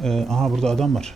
Ee, aha burada adam var.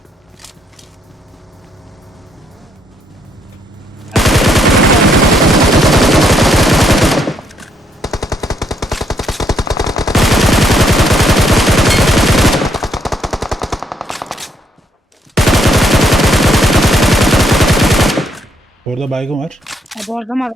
Orada baygın var. Bu arada mı?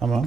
Tamam.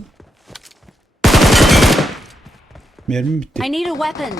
Mermim bitti. I need a weapon.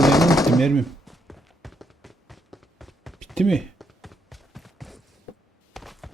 Mermim bitti mermim. Bitti mi?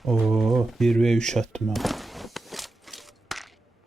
Oo 1 ve 3 attım ha.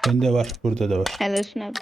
Bende var. Burada da var. Helalsin abi.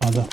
Adam.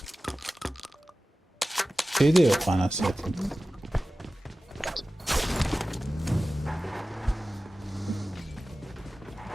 Şey de yok anası satayım.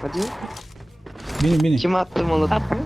Hadi. Binin binin. Kim attı molotofu?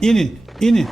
İnin. inin.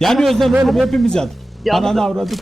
Yanıyoruz lan oğlum hepimiz yandık. Yandık. Ananı avradık.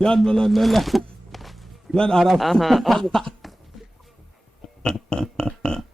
Yanma lan lan lan. Lan araba. Aha abi.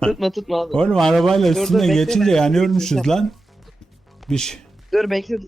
tutma tutma abi. Oğlum arabayla Dur, dur, üstünden bekle, geçince ben- yanıyormuşuz lan. Bir şey. Dur bekle.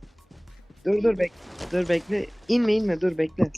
Dur dur bekle. Dur bekle. İnme inme dur bekle.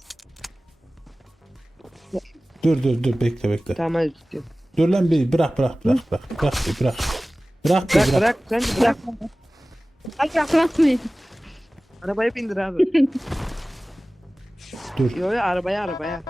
Dur dur dur bekle bekle. Tamam hadi tutuyorum. Dur lan bir bırak bırak bırak bırak bırak bir bırak. Bırak bir Bırak bırak. bırak. Sen de bırak. Bak yaklaşmayın. Arabaya bindir abi. Dur. Yo yo arabaya arabaya.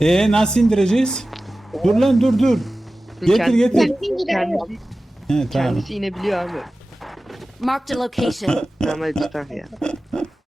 Ee nasıl indireceğiz? Dur lan dur dur. Getir Kendi- getir. Kendisi, He tamam. kendisi inebiliyor abi. Marked a location. Tamam hadi tutak ya.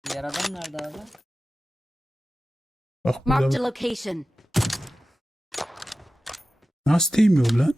Diğer adam nerede abi? Bak Marked burada a location. nasıl değmiyor lan?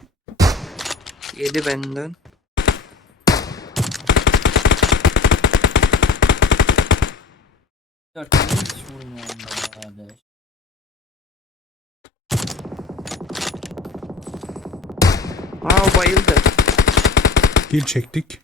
Yedi benden. Dört tane hiç vurmuyorum ben kardeş. Aa bayıldı. Bir çektik.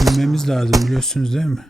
Bilmemiz lazım biliyorsunuz değil mi?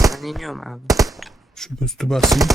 Ben iniyorum abi. Şu boost'u basayım.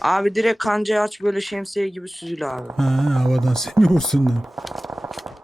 Abi direkt kancayı aç böyle şemsiye gibi süzül abi. Ha havadan seni vursunlar.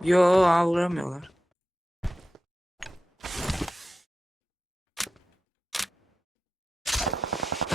Yo abi vuramıyorlar.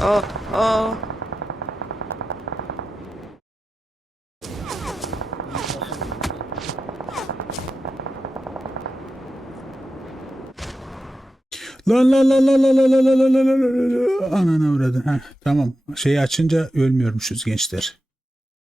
Aa, aa. Lan lan lan lan lan lan lan lan lan lan lan lan lan. Ananı avradın. Ha tamam. Şeyi açınca ölmüyormuşuz gençler.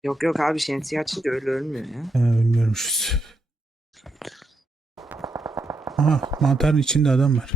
Yok yok abi şemsiye açınca öyle ölmüyor ya. Ha, ölmüyormuşuz. Aha mantarın içinde adam var.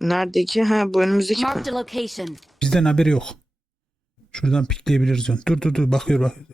Neredeki? Ha bu önümüzdeki mi? Marked a location. Bizden haberi yok. Şuradan pikleyebiliriz onu. Dur dur dur bakıyor bakıyor.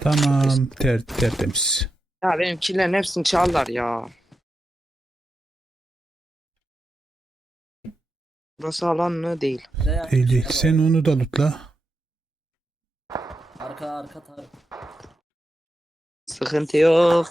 Tamam ter, tertemiz. Ya benimkilerin hepsini çallar ya. Burası alan mı? Değil. Değil değil. Sen onu da lootla. Arka arka tar. Sıkıntı yok.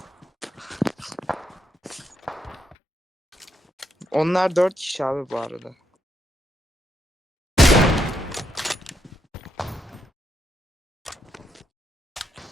Onlar dört kişi abi bu arada.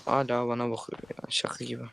Hala bana bakıyor ya şaka gibi.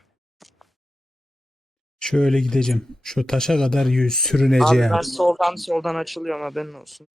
Şöyle gideceğim. Şu taşa kadar yüz Abi sürüneceğim. ben soldan soldan açılıyorum haberin olsun.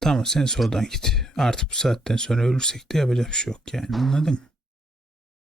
Tamam sen soldan git. Artık bu saatten sonra ölürsek de yapacak bir şey yok yani anladın mı?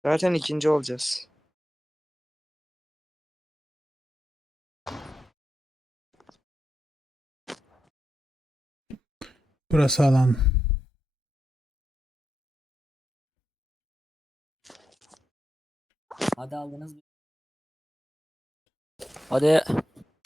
Zaten ikinci olacağız. Burası alan. Hadi aldınız. Hadi.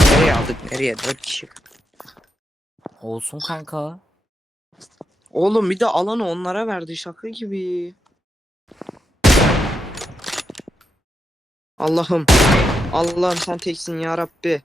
Nereye aldık nereye? Dört kişi. Olsun kanka. Oğlum bir de alanı onlara verdi şaka gibi. Allah'ım. Allah'ım sen teksin ya Rabbi.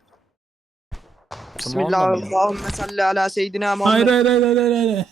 Bismillahirrahmanirrahim. Salli ala seyyidina Muhammed. Hayır hayır hayır hayır hayır.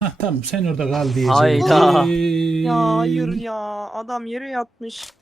Hah tamam sen orada kal diyeceğim. Hayda. Ya hayır ya. Adam yere yatmış.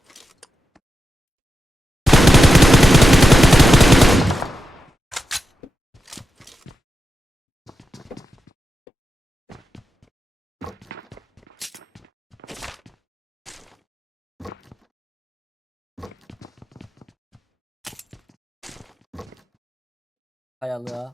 Kayalığa.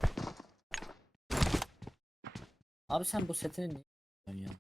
Abi sen bu setini niye yapıyorsun ya?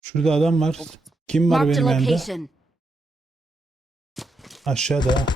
Şurada adam var. Kim var Marked a benim yanımda? location. Aşağıda.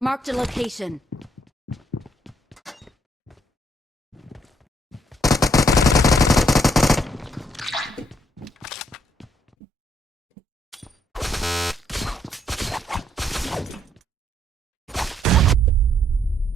Marked a location.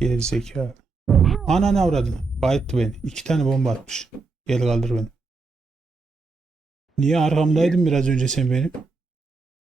Geri zeka. Ananı avradını. Bayıttı beni. İki tane bomba atmış. Gel kaldır beni. Niye arkamdaydın biraz önce sen benim?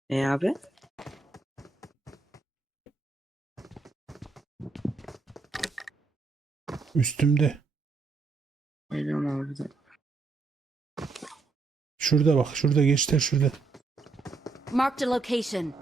E abi? Üstümde. Geliyorum abi. Şurada bak. Şurada geçler şurada. Marked a location.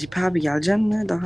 Zip abi geleceksin mi daha?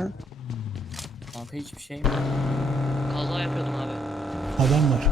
Kanka hiçbir şey mi? Kaza yapıyordum abi. Adam var.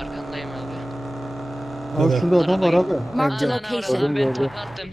Arkandayım abi. Abi şurada adam var abi. Marked a Ananı location. avradım, ben Gördüm. takla attım.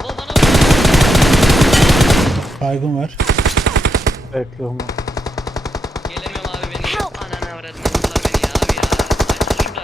Abo bana Baygın var. Bekliyorum. Gelemiyorum abi beni. Help! Ananı avradım. Vurdular beni ya abi ya. Açık şurada.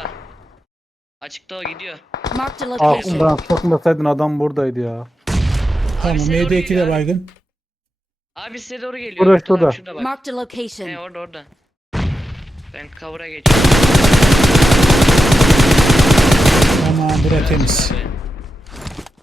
Açıkta o gidiyor. Marked a location. Aklımdan sokmasaydın adam buradaydı ya. Tamam size doğru MD2 geliyor de abi. baygın. Abi size doğru geliyor. Burada, Tamam, şurada. Şurada bak. Marked a He location. orada orada. Ben cover'a geçiyorum. Tamam bura temiz. Abi.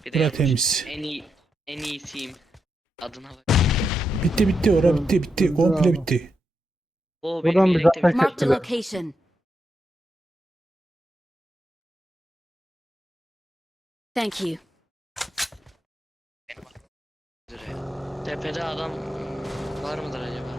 Bir de Bura temiz. En iyi en iyisiyim. Adına bak. Bitti bitti. Ora bitti bitti. Komple bitti. O Buradan benim bir zaten Marked a Teşekkürler. location. Thank you. Tepede adam var mıdır acaba?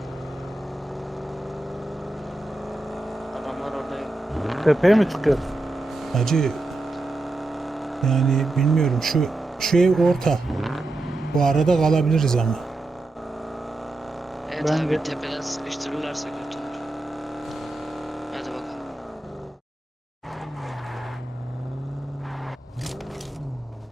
Adamlar orada yok. Tepeye mi çıkıyor? Hacı yani bilmiyorum şu şu ev orta. Bu arada kalabiliriz ama. Evet Ben abi de- tepeden sıkıştırırlarsa kötü olur. Hadi bakalım.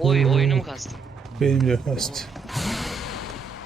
Oy oyunu mu kastın? Benim de kast.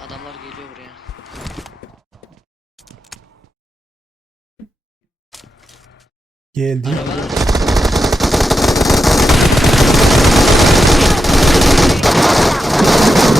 Adamlar geliyor buraya. Geldi.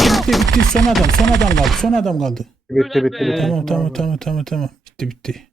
Bitti bitti. Son adam. Son adam kaldı. Son adam kaldı. Bitti bitti bitti. Tamam tamam tamam tamam tamam. Bitti bitti.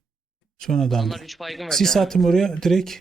Son adam. adamlar 3 baygın verdi. Sis ha. atın oraya direkt.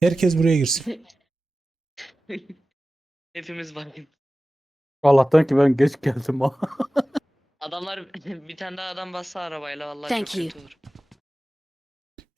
Herkes buraya girsin. Hepimiz baygın. Allah'tan ki ben geç geldim ha. Adamlar bir tane daha adam bassa arabayla vallahi Thank çok you. kötü olur.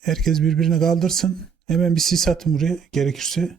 Herkes birbirini kaldırsın. Hemen bir sis atın buraya gerekirse.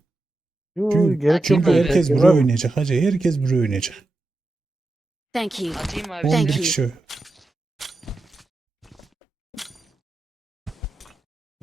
Yo, Çünkü, gerek yok. çünkü herkes Gerek buraya yok. oynayacak. Hacı herkes buraya oynayacak. Thank you. Atayım abi. 11 Thank you. kişi.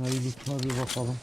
Hadi lütfen bir bakalım.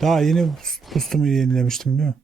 Daha yeni pus- pustumu yenilemiştim biliyor musun?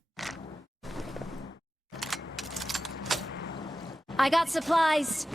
I got supplies.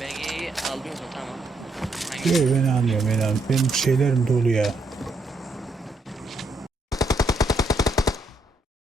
BG'yi aldınız mı? Tamam. Yok beni anlıyor beni anlıyor. Benim şeylerim dolu ya.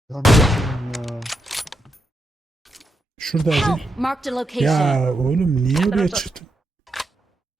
Yandım ya. Şurada hacı. Marked a location. Ya oğlum niye oraya tarafta? çıktın?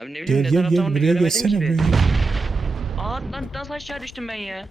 Abi ne Gel bileyim ne gel taraftan gel onu buraya göremedim gelsene. ki. Buraya. Aa lan nasıl aşağı düştüm ben ya?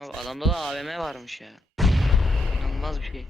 Abi adamda da AVM varmış ya. İnanılmaz bir şey.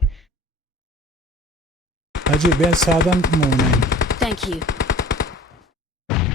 Hacı ben sağdan mı oynayayım? Thank you.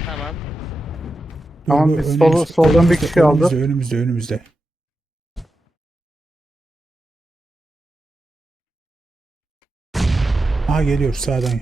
Tamam. Tamam, biz solu- soldan bir önümüzde, kişi aldı. Önümüzde önümüzde önümüzde. Ha geliyor sağdan.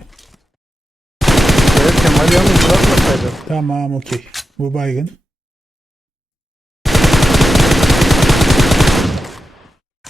Evet Kemal yalnız bırakmasaydı. Tamam okey. Bu baygın.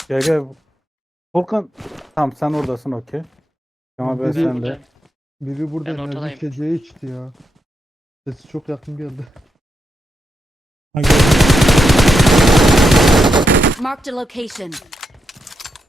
Gel gel. Volkan. Tamam sen oradasın okey. Kemal ben Ben sende. Biri burada Ben enerji ortadayım. içeceği içti ya. Sesi çok yakın geldi. Ha, geldi. Marked a location.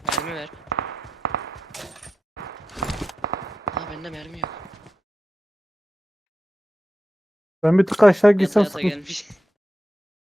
Mermi ver. Aa bende mermi yok. Ben bir tık aşağı Yata gitsem yata sıkıntı. gelmiş.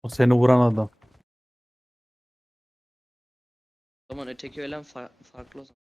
O seni vuran adam. O zaman öteki ölen fa- farklı o zaman.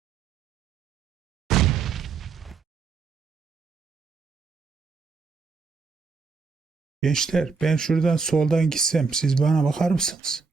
Gençler ben şuradan soldan gitsem siz bana bakar mısınız?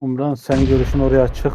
Umran sen görüşün oraya açık.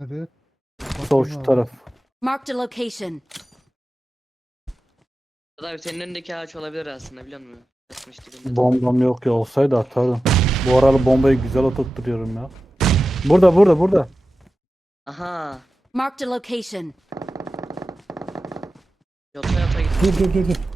Nereye? Sol şu taraf. Marked a location. Abi senin önündeki ağaç olabilir aslında biliyor musun? Dibinde. Bombam yok ya olsaydı atardım. Bu aralı bombayı güzel oturtturuyorum ya. Burada burada burada. Aha. Marked a location. Yota yota gitti. Dur dur dur dur.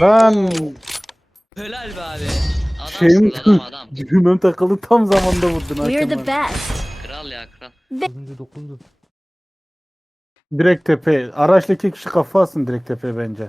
Lan Helal be abi. Şeyim- adam adam. düğmem takıldı tam zamanda vurdun We're the hakem. best. Kral ya kral. Önce dokundu. Direkt tepe. Araçla iki kişi kafa alsın direkt tepe bence.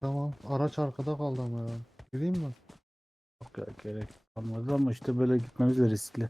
Tamam. Araç arkada kaldı ama ya. Gireyim mi? Yok ya gerek kalmadı ama işte böyle gitmemiz de riskli.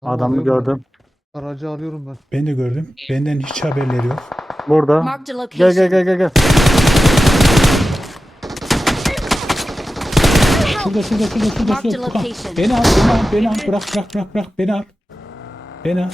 Tamam, Adamı alıyorum gördüm. ben. Aracı alıyorum ben. Ben de gördüm. Benden hiç haberleri yok. Burada. Marked a Gel gel gel gel gel. Şurada şurada şurada şurada Marked şurada. location. Beni al beni al beni al. Bırak bırak bırak bırak beni al. Beni al.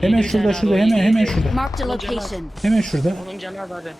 Hemen şurada şurada hemen hemen şurada. Marked a location. Hemen şurada. Onun canı az abi.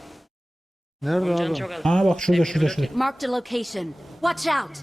Nerede Onun canı abi? çok az. Aa bak şurada şurada 24 şurada. Marked a location. Watch out.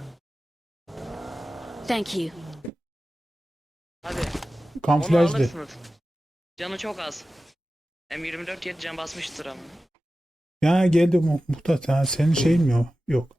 Thank you. Abi onu Kamuflajlı. alırsınız. Canı çok az. Hem 24 yedi can basmıştır ama. Ya geldi mu Muhtat ha senin şeyin mi o? Yok.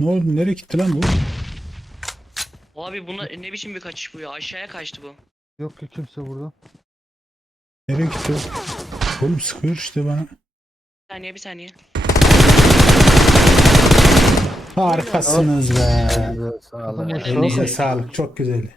Ne oldu? Nereye gitti lan bu? Abi buna ne biçim bir kaçış bu ya? Aşağıya kaçtı bu. Yok ki kimse burada. Nereye gitti? Oğlum sıkıyor işte bana. Bir saniye bir saniye. Harikasınız be. De aşağı Elinize sağlık. Çok güzel.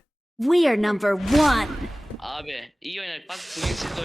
We are number one. Abi iyi oynadık. Bak bugün siz de.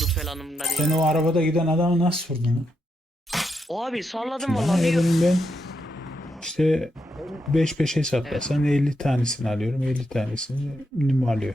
Lütfen hanımla değil. Sen o arabada giden adamı nasıl vurdun? Abi salladım Bana vallahi. benim ben işte 5 5 hesaplasan 50 tanesini alıyorum. 50 tanesini nim alıyor.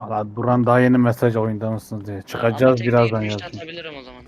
Valla Duran daha yeni mesaj oyunda mısınız diye. Çıkacağız Abi birazdan değil, üç de yazdım. atabilirim o zaman.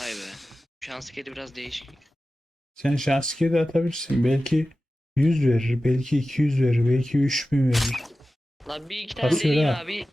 Vay be. Şans kedi biraz değişik. Sen şansiye de atabilirsin. Belki 100 verir, belki 200 verir, belki 3000 verir. La bir iki tane Kasıyor deneyeyim ha. abi.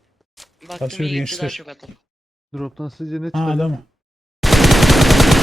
Baktım Kasıyor iyi gitti daha gençler. çok. Drop'tan sizce ne Ha çıkacak? adamı.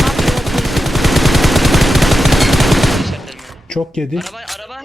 Marked a location. İşaretlerim ya. Çok yedi. Araba araba.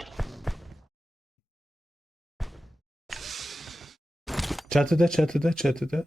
Çatıda çatıda çatıda.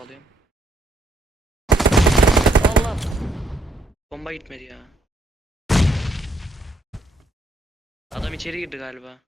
Alıyorum. Allah. Bomba gitmedi ya. Adam içeri girdi galiba.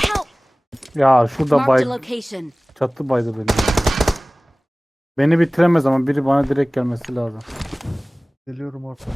Help. Ya şurada Marked a bay location. çatı baydı beni. Beni bitiremez ama biri bana direkt gelmesi lazım. Geliyorum arkadan.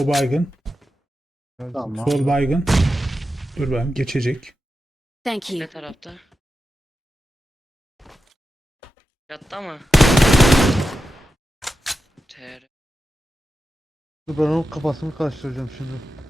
O baygın. Tamam. Sol baygın. Dur ben geçecek. Thank you. Ne tarafta? Yatta mı? TR. Dur ben onun kafasını karıştıracağım şimdi.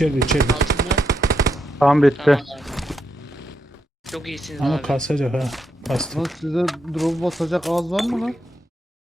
İçeride içeride. Altında. Tam bitti. Tamam abi. Çok iyisiniz Ama abi. kasacak ha. Kastı. Lan size drop basacak ağız var mı lan?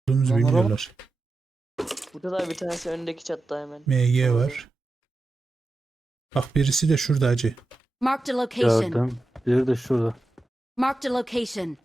Olduğumuzu Onlara bak. bilmiyorlar. Burada da bir tanesi önündeki çatta hemen. MG var. Bak birisi de şurada acı. Marked a location. Gördüm. Biri de şurada. Marked a location.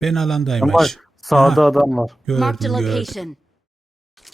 Ben alandayım Ama acı. sağda adam var. Marked a Gördüm gördüm. location.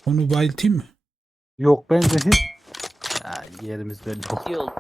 Onu bayıltayım mı? Yok bence hiç. Ya, yerimiz belli. İyi oldu.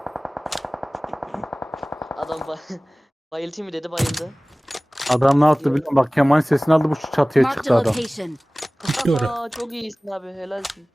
Adam ba bayıltayım mı dedi bayıldı. Adam ne yaptı biliyor musun? Bak Kemal'in sesini aldı bu şu çatıya Marked çıktı adam. location. Ora. Çok iyisin abi helalsin.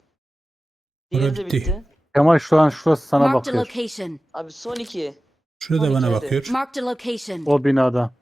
Diğeri de bitti. bitti. Kemal şu an şurası sana Marked a bakıyor. location. Abi son iki. Şurada bana bakıyor. Marked a location. O binada.